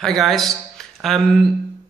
Hi guys. Um,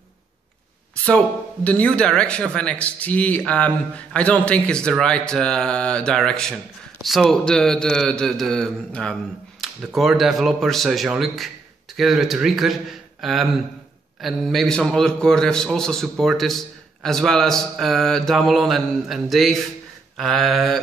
so the new direction of NXT, um, I don't think is the right uh, direction. So the the the the, um, the core developers, uh, Jean-Luc, together with Riker, um, and maybe some other core devs also support this, as well as uh, and and Dave uh, uh,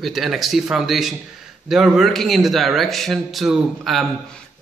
with the NXT Foundation. They are working in the direction to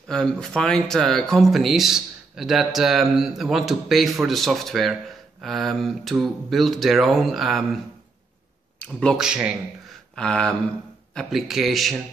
um, um, find uh, companies that um, want to pay for the software um, to build their own um, blockchain um, application.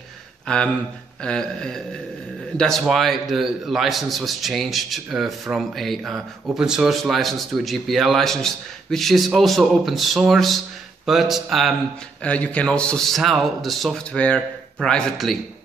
Um, uh, uh, that's why the license was changed uh, from a uh, open source license to a GPL license, which is also open source, but uh, you can also sell the software privately.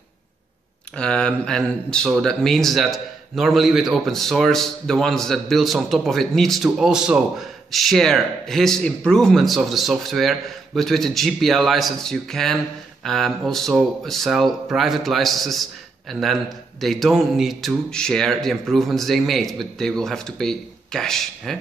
Um, and so that means that normally with open source, the ones that builds on top of it needs to also share his improvements of the software. But with a GPL license, you can um, also sell private licenses and then they don't need to share the improvements they made, but they will have to pay cash. Eh?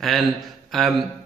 And um,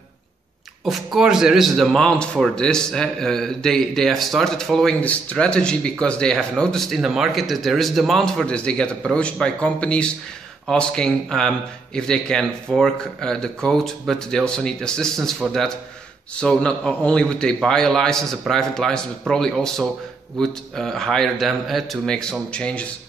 of course, there is a demand for this. Uh, they they have started following this strategy because they have noticed in the market that there is demand for this. They get approached by companies asking um, if they can fork uh, the code, but they also need assistance for that. So not only would they buy a license, a private license, but probably also would uh, hire them to make some changes.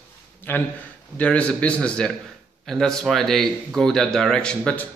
And there is a business there, and that's why they go that direction. But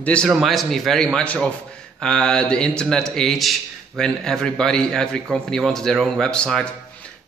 this reminds me very much of uh, the internet age when everybody, every company wanted their own website.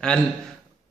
And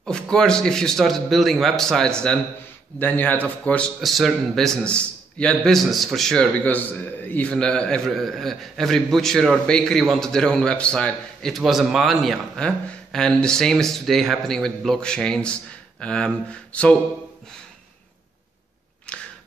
of course, if you started building websites, then then you had, of course, a certain business. You had business for sure, because uh, even uh, every uh, every butcher or bakery wanted their own website. It was a mania, eh? and the same is today happening with blockchains. Um, so,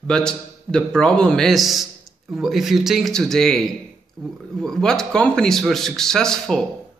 but the problem is if you think today, what companies were successful?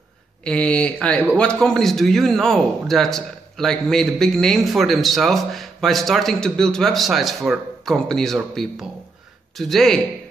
Uh, what companies do you know that like made a big name for themselves by starting to build websites for companies or people? Today,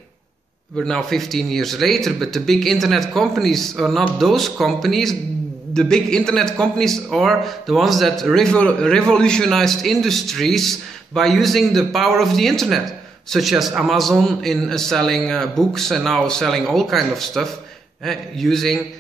we're now 15 years later, but the big internet companies are not those companies. The big internet companies are the ones that revol- revolutionized industries by using the power of the internet such as Amazon in uh, selling uh, books and now selling all kind of stuff, eh, using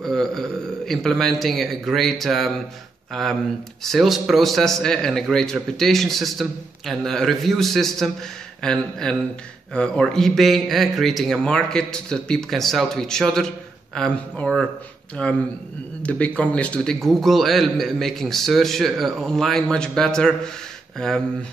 uh, implementing a great um, um, sales process eh, and a great reputation system and a review system and and uh, or eBay eh, creating a market that people can sell to each other um, or um, the big companies do the Google making search uh, online much better. Um,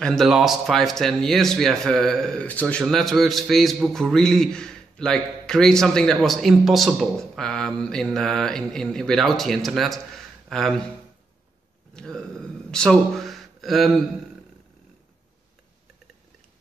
and the last five ten years we have uh, social networks facebook who really like create something that was impossible um, in, uh, in, in, without the internet um, so um,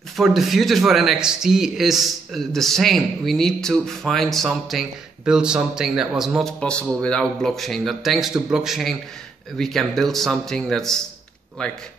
for the future for NXT is uh, the same. We need to find something, build something that was not possible without blockchain. That thanks to blockchain, we can build something that's like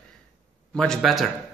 much better.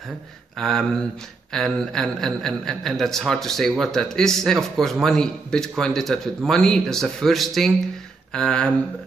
Um, and, and, and, and, and that's hard to say what that is. Of course, money, Bitcoin did that with money, that's the first thing. Um,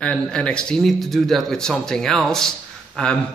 and NXT need to do that with something else, um,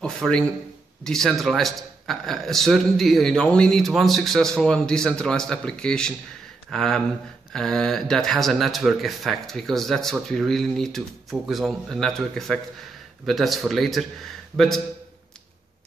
offering decentralized uh, certainty. You only need one successful and decentralized application um, uh, that has a network effect, because that's what we really need to focus on a network effect but that's for later. But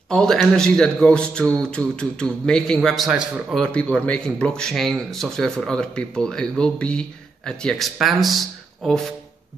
all the energy that goes to, to, to, to making websites for other people or making blockchain software for other people, it will be at the expense of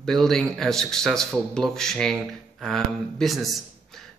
building a successful blockchain um, business.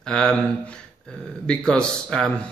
Um, uh, because um,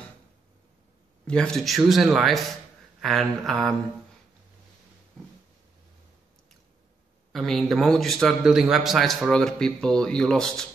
you have to choose in life and um, I mean, the moment you start building websites for other people, you lost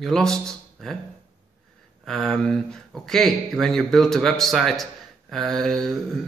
you lost. Eh? Um, okay, when you build a website, uh,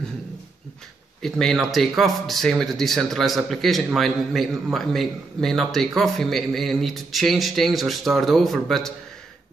it may not take off. The same with the decentralized application, it might may, may, may not take off. You may, may need to change things or start over, but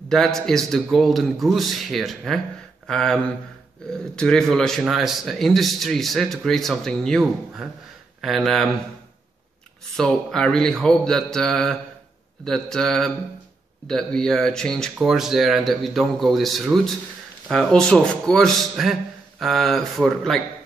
that is the golden goose here. Eh? Um, uh, to revolutionize uh, industries, eh? to create something new. Eh? And um, so I really hope that uh, that um, that we uh, change course there and that we don't go this route. Uh, also, of course, uh, for like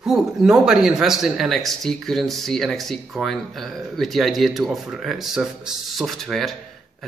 who nobody invests in NXT currency, NXT coin with the idea to offer software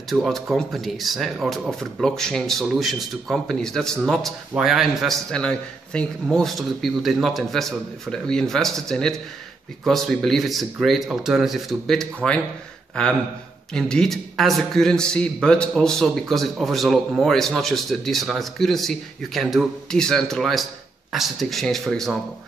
to other companies eh, or to offer blockchain solutions to companies. That's not why I invested, and I think most of the people did not invest for that. We invested in it because we believe it's a great alternative to Bitcoin. Um, indeed, as a currency, but also because it offers a lot more. It's not just a decentralized currency, you can do decentralized asset exchange, for example.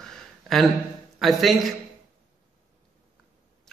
And I think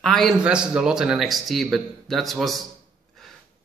I invested a lot in NXT, but that was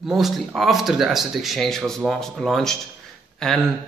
mostly after the asset exchange was launched. And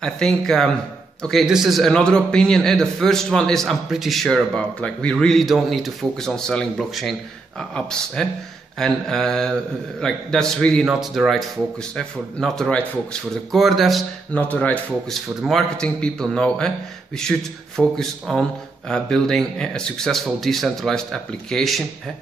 I think, um, okay, this is another opinion. Eh? The first one is I'm pretty sure about. Like, we really don't need to focus on selling blockchain uh, apps. Eh? And uh, like that's really not the right focus. Eh? For not the right focus for the core devs, not the right focus for the marketing people. No, eh? we should focus on uh, building a successful decentralized application eh?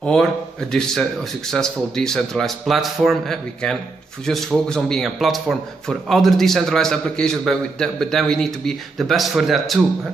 or a, a, successful decentralized platform. Eh? We can just focus on being a platform for other decentralized applications, but, we, but then we need to be the best for that too. Eh?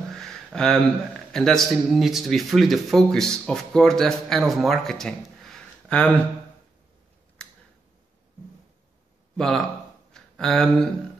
Um, and that needs to be fully the focus of core dev and of marketing. Um, voilà. Um,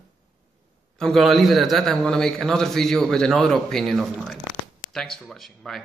I'm gonna leave it at that. I'm gonna make another video with another opinion of mine. Thanks for watching. Bye.